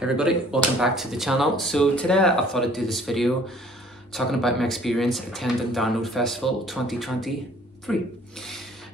everybody, welcome back to the channel. So today I thought I'd do this video talking about my experience attending Download Festival 2023.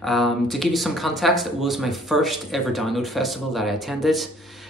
Um, to give you some context, it was my first ever Download Festival that I attended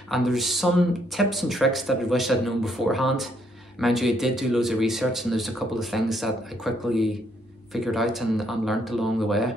and there's some tips and tricks that I wish I'd known beforehand. Mind you, I did do loads of research and there's a couple of things that I quickly figured out and, and learnt along the way.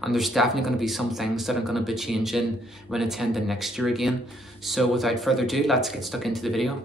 And there's definitely going to be some things that I'm going to be changing when attending next year again. So without further ado, let's get stuck into the video.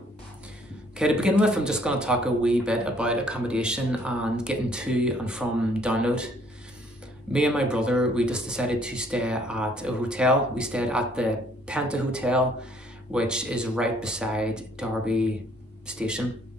Okay, to begin with, I'm just going to talk a wee bit about accommodation and getting to and from download. Me and my brother, we just decided to stay at a hotel. We stayed at the Penta Hotel, which is right beside Derby Station.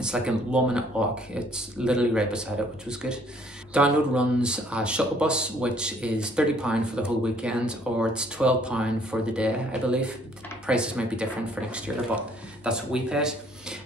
It's like a one minute walk. It's literally right beside it, which was good. Download runs a shuttle bus, which is £30 for the whole weekend, or it's £12 for the day, I believe. Prices might be different for next year, but that's what we paid.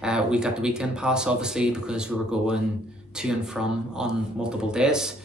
Uh, we got the weekend pass, obviously, because we were going to and from on multiple days.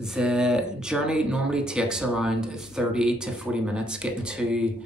The journey normally takes around 30 to 40 minutes getting to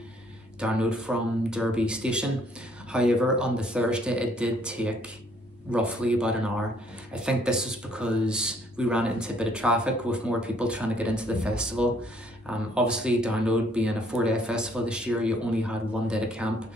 download from Derby station. However, on the Thursday, it did take roughly about an hour. I think this was because we ran into a bit of traffic with more people trying to get into the festival. Um, obviously, Download being a four day festival this year, you only had one day to camp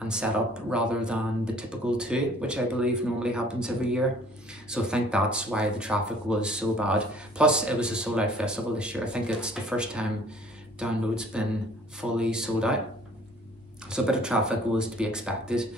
and set up rather than the typical two, which I believe normally happens every year. So I think that's why the traffic was so bad. Plus, it was a sold out festival this year. I think it's the first time Download's been fully sold out. So a bit of traffic was to be expected,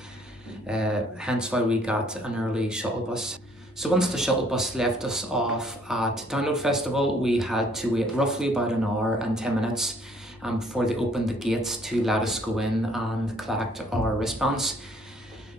uh, hence why we got an early shuttle bus. So once the shuttle bus left us off at Download Festival, we had to wait roughly about an hour and 10 minutes um, before they opened the gates to let us go in and collect our wristbands.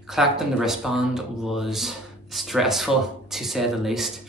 Collecting the wristband was stressful to say the least.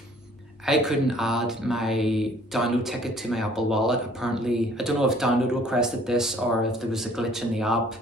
I couldn't add my download ticket to my Apple Wallet. Apparently, I don't know if download requested this or if there was a glitch in the app.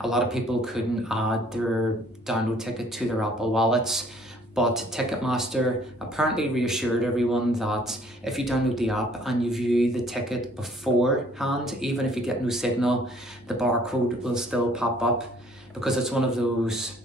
A lot of people couldn't add their download ticket to their Apple Wallets. But Ticketmaster apparently reassured everyone that if you download the app and you view the ticket beforehand, even if you get no signal, the barcode will still pop up because it's one of those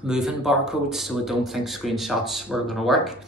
moving barcodes, so I don't think screenshots were going to work.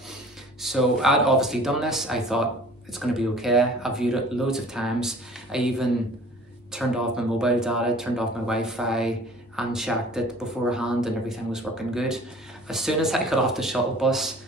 So I'd obviously done this. I thought it's going to be okay. I've viewed it loads of times. I even turned off my mobile data, turned off my Wi-Fi and checked it beforehand and everything was working good. As soon as I got off the shuttle bus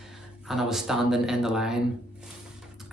and I was standing in the line,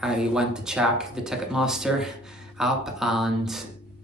I went to check the Ticketmaster app and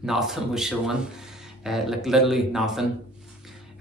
nothing was showing, uh, like literally nothing.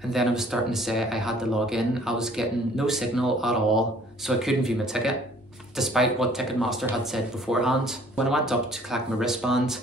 And then I was starting to say I had to log in. I was getting no signal at all so I couldn't view my ticket, despite what Ticketmaster had said beforehand. When I went up to collect my wristband,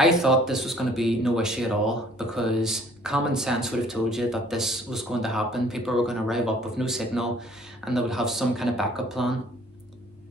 I thought this was going to be no issue at all because common sense would have told you that this was going to happen. People were going to arrive up with no signal and they would have some kind of backup plan.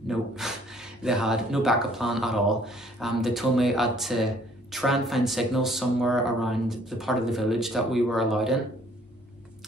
No, they had no backup plan at all. Um, they told me I had to try and find signal somewhere around the part of the village that we were allowed in.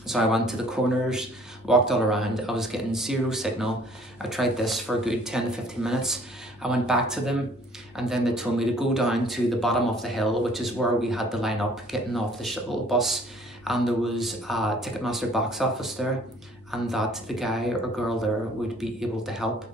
So I went to the corners, walked all around. I was getting zero signal. I tried this for a good 10 to 15 minutes. I went back to them and then they told me to go down to the bottom of the hill, which is where we had the line up getting off the shuttle bus. And there was a Ticketmaster box office there and that the guy or girl there would be able to help.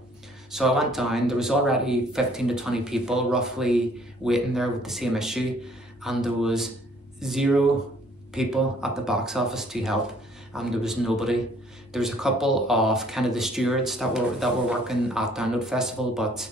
So I went down, there was already 15 to 20 people roughly waiting there with the same issue and there was zero people at the box office to help and there was nobody. There was a couple of kind of the stewards that were that were working at Download Festival, but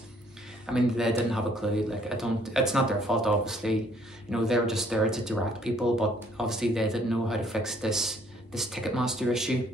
I mean they didn't have a clue. Like I don't, it's not their fault, obviously. You know they were just there to direct people, but obviously they didn't know how to fix this this Ticketmaster issue.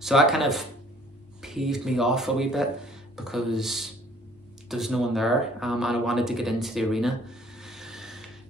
So that kind of peeved me off a wee bit because there's no one there, um, and I wanted to get into the arena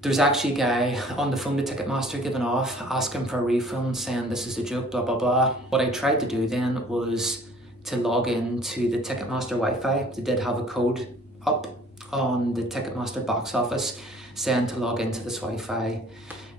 there's actually a guy on the phone to Ticketmaster giving off, asking for a refund, saying this is a joke, blah, blah, blah. What I tried to do then was to log in to the Ticketmaster Wi-Fi. They did have a code up on the Ticketmaster box office saying to log into this Wi-Fi.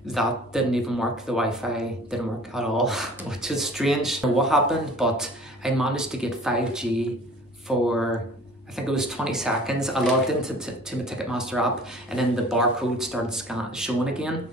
That didn't even work. The Wi-Fi didn't work at all, which is strange. What happened, but I managed to get 5G for I think it was 20 seconds. I logged into to my Ticketmaster app and then the barcode started scan showing again.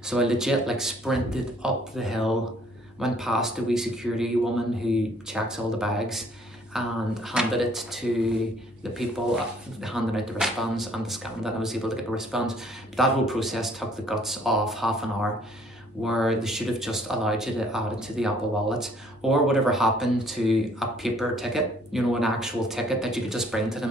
So I legit like sprinted up the hill, went past the wee security woman who checks all the bags and handed it to the people uh, handing out the wristbands and the scan that I was able to get the wristbands. That whole process took the guts off half an hour where they should have just allowed you to add it to the Apple Wallet or whatever happened to a paper ticket, you know, an actual ticket that you could just bring to them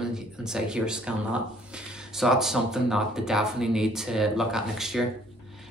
and, and say, here, scan that. So that's something that they definitely need to look at next year.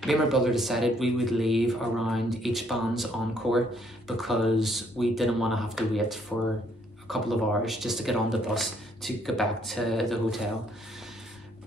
Me and my brother decided we would leave around each band's encore because we didn't want to have to wait for a couple of hours just to get on the bus to go back to the hotel.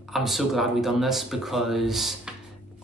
I'm so glad we done this because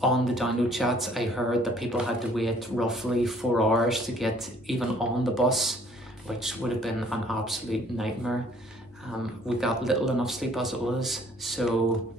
on the download chats I heard that people had to wait roughly four hours to get even on the bus which would have been an absolute nightmare. Um, we got little enough sleep as it was so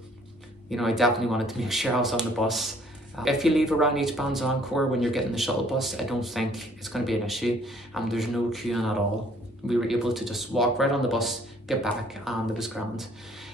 you know I definitely wanted to make sure I was on the bus if you leave around each band's encore when you're getting the shuttle bus, I don't think it's going to be an issue. Um, there's no queuing at all. We were able to just walk right on the bus, get back, and it was grand.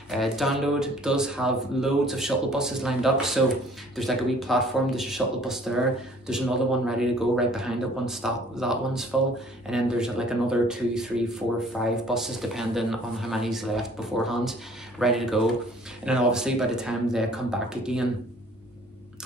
Uh, download does have loads of shuttle buses lined up, so there's like a wee platform, there's a shuttle bus there, there's another one ready to go right behind it once that, that one's full, and then there's like another two, three, four, five buses depending on how many's left beforehand, ready to go. And then obviously by the time they come back again,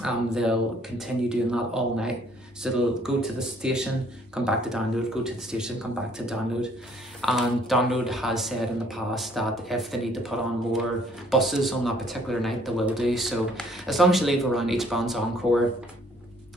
um, they'll continue doing that all night. So they'll go to the station, come back to download, go to the station, come back to download. And download has said in the past that if they need to put on more buses on that particular night, they will do. So as long as you leave around each band's encore,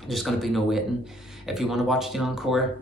there's going to be no waiting. If you want to watch the encore,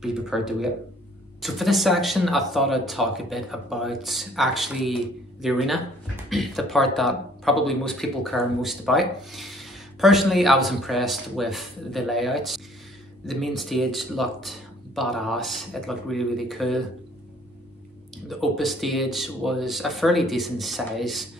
be prepared to wait. So for this section, I thought I'd talk a bit about actually the arena, the part that probably most people care most about. Personally, I was impressed with the layouts. The main stage looked badass. It looked really, really cool. The Opus stage was a fairly decent size,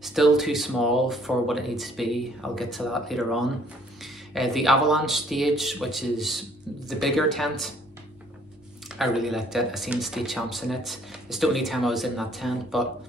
still too small for what it needs to be. I'll get to that later on. Uh, the Avalanche stage, which is the bigger tent, I really liked it. I seen state champs in it. It's the only time I was in that tent, but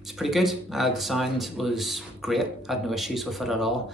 it's pretty good. Uh, the sound was great. I had no issues with it at all.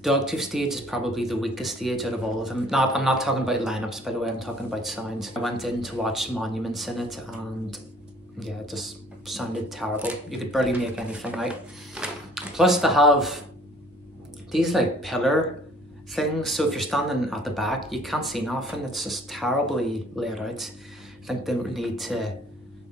Dogtooth stage is probably the weakest stage out of all of them. Not, I'm not talking about lineups, by the way, I'm talking about sound. I went in to watch Monuments in it and yeah, it just sounded terrible. You could barely make anything out. Plus to have these like pillar things, so if you're standing at the back, you can't see nothing. It's just terribly laid out. I think they need to,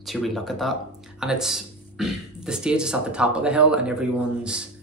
to relook at that. And it's, the stage is at the top of the hill and everyone's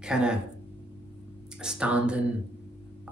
kind of standing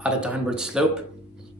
at a downward slope.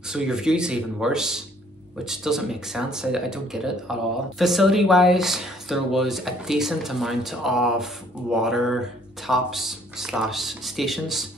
So your view's even worse, which doesn't make sense. I, I don't get it at all. Facility wise, there was a decent amount of water tops slash stations.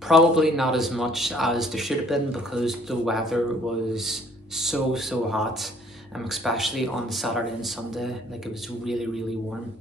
Probably not as much as there should have been because the weather was so, so hot. Um, especially on Saturday and Sunday, like it was really, really warm.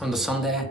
On the Sunday,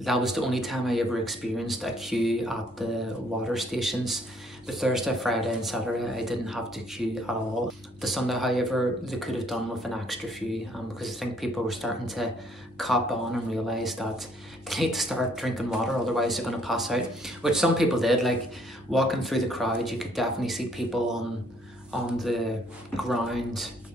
that was the only time I ever experienced a queue at the water stations. The Thursday, Friday and Saturday I didn't have to queue at all. The Sunday however they could have done with an extra few um, because I think people were starting to cop on and realise that they need to start drinking water otherwise they're going to pass out which some people did like walking through the crowd you could definitely see people on on the ground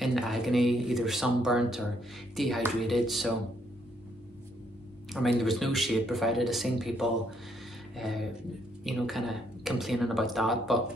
in agony either sunburnt or dehydrated so I mean, there was no shade provided. I've seen people, uh, you know, kind of complaining about that, but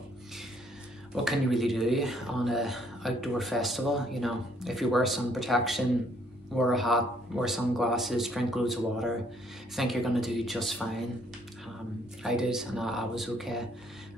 what can you really do on a outdoor festival? You know, if you wear sun protection, wear a hat, wear sunglasses, drink loads of water, think you're gonna do just fine. Um, I did, and I, I was okay.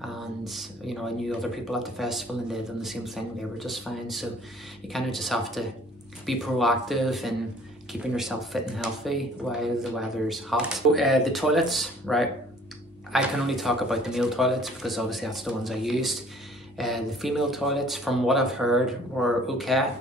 And you know, I knew other people at the festival, and they done the same thing. They were just fine. So you kind of just have to be proactive and keeping yourself fit and healthy while the weather's hot. So, uh, the toilets, right? I can only talk about the male toilets because obviously that's the ones I used. Uh, the female toilets, from what I've heard, were okay.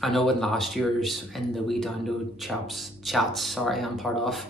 I know in last year's in the We Download chaps, chats, sorry, I'm part of,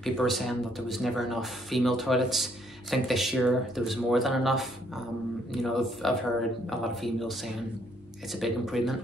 people were saying that there was never enough female toilets. I think this year there was more than enough. Um, you know, I've, I've heard a lot of females saying it's a big improvement.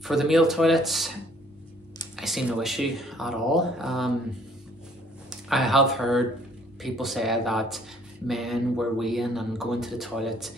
For the male toilets, see no issue at all. Um, I have heard people say that men were weeing and going to the toilet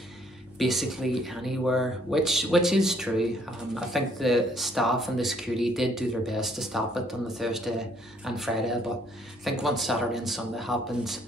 basically anywhere, which which is true. Um, I think the staff and the security did do their best to stop it on the Thursday and Friday, but I think once Saturday and Sunday happened,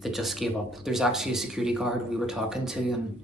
they just gave up. There's actually a security guard we were talking to, and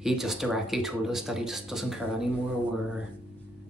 he just directly told us that he just doesn't care anymore where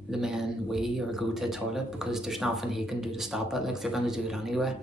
the men wee or go to the toilet because there's nothing he can do to stop it. Like they're going to do it anyway.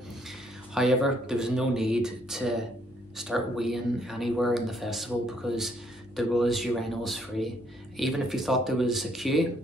However, there was no need to start weeing anywhere in the festival because there was urinals free. Even if you thought there was a queue,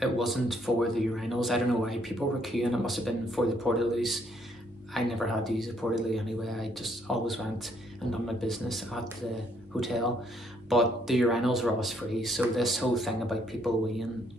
it wasn't for the urinals. I don't know why people were queuing. It must have been for the portaloos. I never had to use a portaloo anyway. I just always went and done my business at the hotel. But the urinals were always free. So this whole thing about people weeing,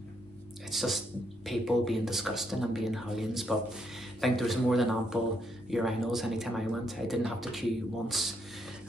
it's just people being disgusting and being hellions. But I think there was more than ample urinals anytime I went. I didn't have to queue once.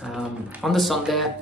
Um, on the Sunday,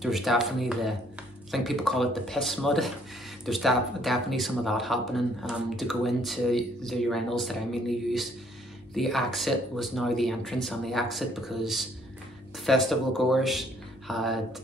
there's definitely the, I think people call it the piss mud. There's definitely some of that happening. Um, to go into the urinals that I mainly use, the exit was now the entrance and the exit because the festival goers had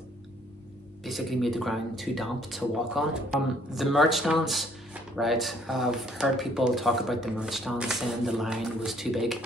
basically made the ground too damp to walk on. Um, the merch stands, right, I've heard people talk about the merch stands saying the line was too big.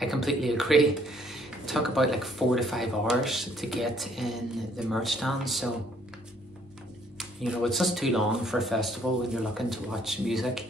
I completely agree. It took about like four to five hours to get in the merch stand, so you know, it's just too long for a festival when you're looking to watch music.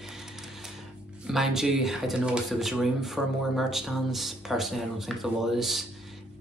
Mind you, I don't know if there was room for more merch stands. Personally, I don't think there was.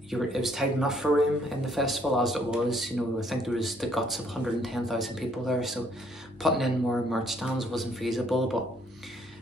It was tight enough for room in the festival as it was. You know, I think there was the guts of 110,000 people there, so putting in more merch stands wasn't feasible. But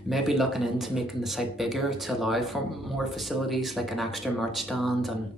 maybe looking into making the site bigger to allow for more facilities like an extra merch stand and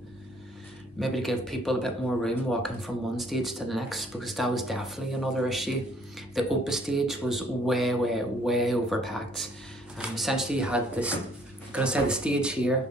maybe to give people a bit more room walking from one stage to the next because that was definitely another issue. The Opus stage was way, way, way overpacked. Um, essentially you had this, I'm gonna say the stage here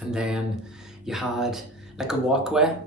and then you had like a walkway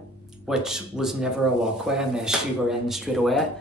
which was never a walkway unless you were in straight away.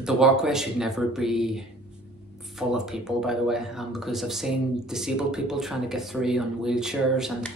The walkway should never be full of people by the way um, because I've seen disabled people trying to get through on wheelchairs and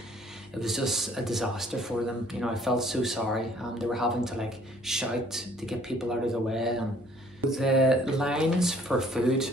it was just a disaster for them. You know, I felt so sorry. Um, they were having to like shout to get people out of the way. And the lines for food,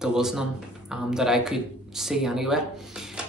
there was none um, that I could see anyway.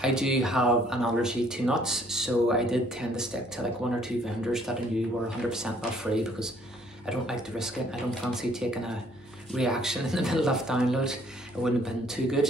I do have an allergy to nuts, so I did tend to stick to like one or two vendors that I knew were 100% not free because I don't like to risk it. I don't fancy taking a reaction in the middle of download. It wouldn't have been too good.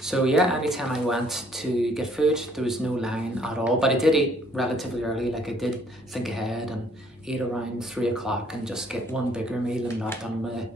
So yeah, anytime I went to get food, there was no line at all. But I did eat relatively early, like I did think ahead and eat around three o'clock and just get one bigger meal and not done with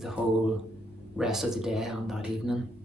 the whole rest of the day and that evening.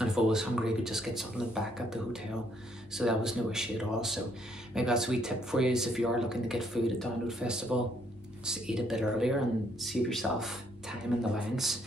And if I was hungry, I could just get something back at the hotel. So that was no issue at all. So maybe that's a wee tip for you is if you are looking to get food at Download Festival, just eat a bit earlier and save yourself time in the lines.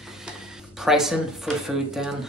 Pricing for food then,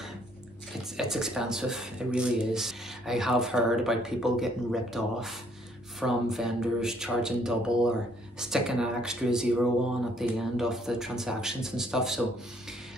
it's, it's expensive, it really is. I have heard about people getting ripped off from vendors charging double or sticking an extra zero on at the end of the transactions and stuff. So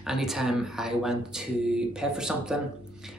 anytime I went to pay for something,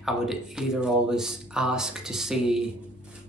I would either always ask to see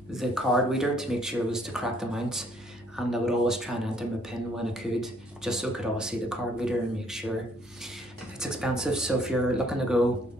the card reader to make sure it was the correct amount and I would always try and enter my PIN when I could just so I could always see the card reader and make sure it's expensive. So if you're looking to go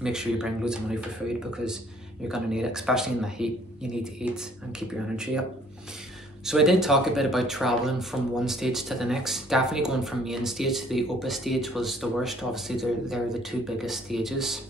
make sure you bring loads of money for food because you're going to need it, especially in the heat. You need to eat and keep your energy up. So I did talk a bit about traveling from one stage to the next. Definitely going from main stage to the Opus stage was the worst. Obviously, they're, they're the two biggest stages.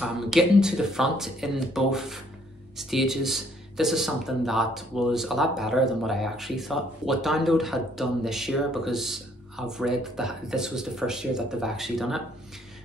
Um, getting to the front in both stages, this is something that was a lot better than what I actually thought. What Download had done this year, because I've read that this was the first year that they've actually done it,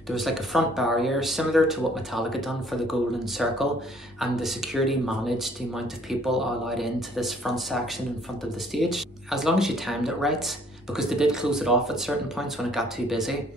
there was like a front barrier similar to what Metallica done for the Golden Circle and the security managed the amount of people allowed into this front section in front of the stage. As long as you timed it right, because they did close it off at certain points when it got too busy.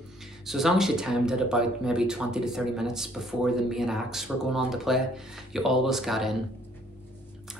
So as long as you timed it about maybe 20 to 30 minutes before the main acts were going on to play, you always got in.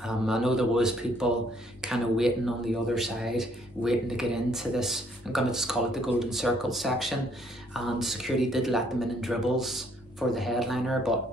Um, I know there was people kind of waiting on the other side, waiting to get into this. I'm gonna just call it the Golden Circle section and security did let them in in dribbles for the headliner, but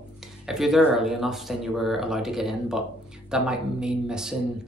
If you're there early enough, then you were allowed to get in, but that might mean missing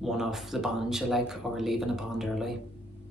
one of the bands you like or leaving a band early.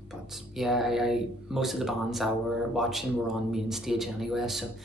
But yeah, I, I most of the bands I were watching were on main stage anyway, so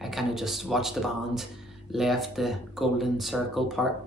I kind of just watched the band, left the golden circle part,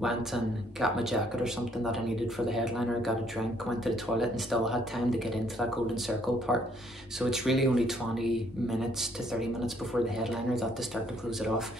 went and got my jacket or something that I needed for the headliner, got a drink, went to the toilet and still had time to get into that golden circle part. So it's really only 20 minutes to 30 minutes before the headliner that they start to close it off.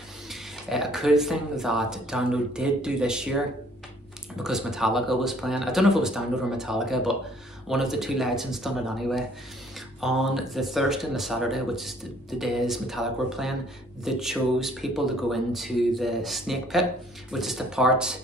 Uh, a cool thing that Download did do this year because Metallica was playing. I don't know if it was Download or Metallica, but one of the two legends done it anyway. On the Thursday and the Saturday, which is the, the days Metallica were playing, they chose people to go into the snake pit, which is the part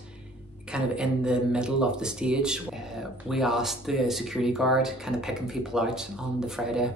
kind of in the middle of the stage. Uh, we asked the security guard, kind of picking people out on the Friday,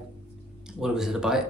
what was it about?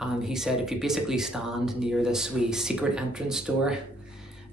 And he said if you basically stand near this wee secret entrance door,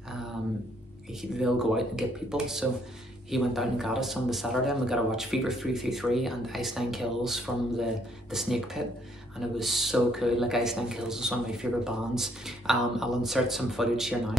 um, they'll go out and get people. So he went down and got us on the Saturday and we got to watch Fever 333 and Ice Nine Kills from the, the Snake Pit. And it was so cool. Like Ice Nine Kills is one of my favourite bands. Um, I'll insert some footage here now.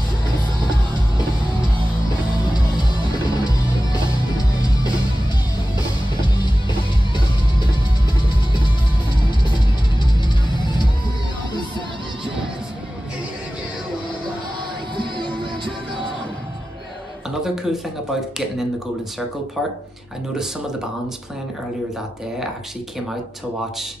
Another cool thing about getting in the Golden Circle part, I noticed some of the bands playing earlier that day actually came out to watch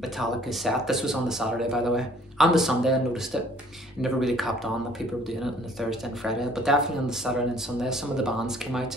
Metallica set. This was on the Saturday, by the way. On the Sunday, I noticed it. I never really copped on that people were doing it on the Thursday and Friday, but definitely on the Saturday and Sunday, some of the bands came out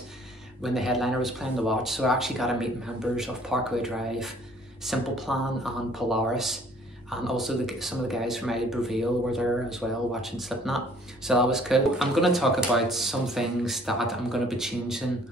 when the headliner was playing to watch. So I actually got to meet members of Parkway Drive, Simple Plan, and Polaris and also the, some of the guys from Edinburgh Reveal were there as well watching Slipknot. So that was cool. I'm going to talk about some things that I'm going to be changing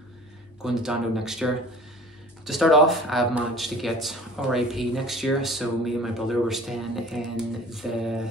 going to download next year. To start off, I've managed to get RIP next year, so me and my brother were staying in the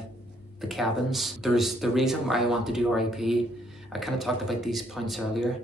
the cabins. There's the reason why I want to do RIP. I kind of talked about these points earlier.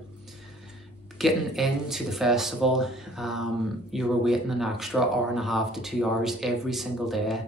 Getting into the festival, um, you were waiting an extra hour and a half to two hours every single day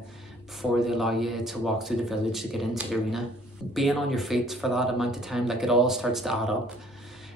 before they allow you to walk through the village to get into the arena. Being on your feet for that amount of time, like it all starts to add up.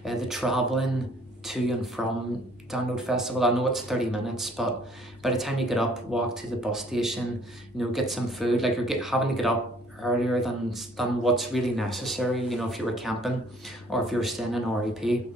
Uh, the traveling to and from Download Festival, I know it's 30 minutes, but by the time you get up, walk to the bus station, you know, get some food, like you're get, having to get up earlier than, than what's really necessary, you know, if you were camping or if you were staying in RIP.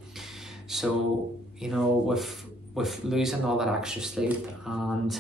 So, you know, with with losing all that extra sleep and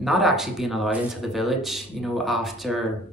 not actually being allowed into the village, you know, after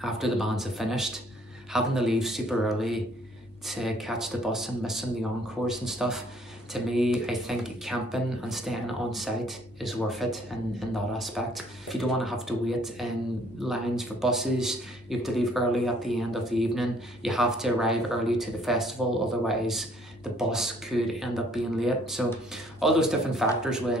after the bands have finished, having to leave super early to catch the bus and missing the encores and stuff. To me, I think camping and staying on site is worth it in, in that aspect. If you don't want to have to wait in lines for buses, you have to leave early at the end of the evening. You have to arrive early to the festival, otherwise the bus could end up being late. So all those different factors went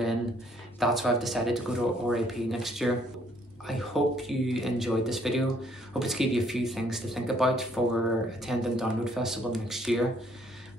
in that's why I've decided to go to RIP next year. I hope you enjoyed this video. Hope it's gave you a few things to think about for attending Download Festival next year.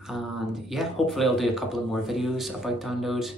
And yeah, hopefully I'll do a couple of more videos about Download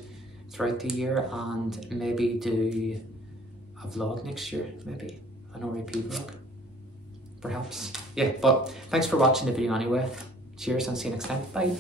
throughout the year and maybe do a vlog next year, maybe an RIP vlog, perhaps. Yeah, but thanks for watching the video anyway. Cheers and see you next time. Bye.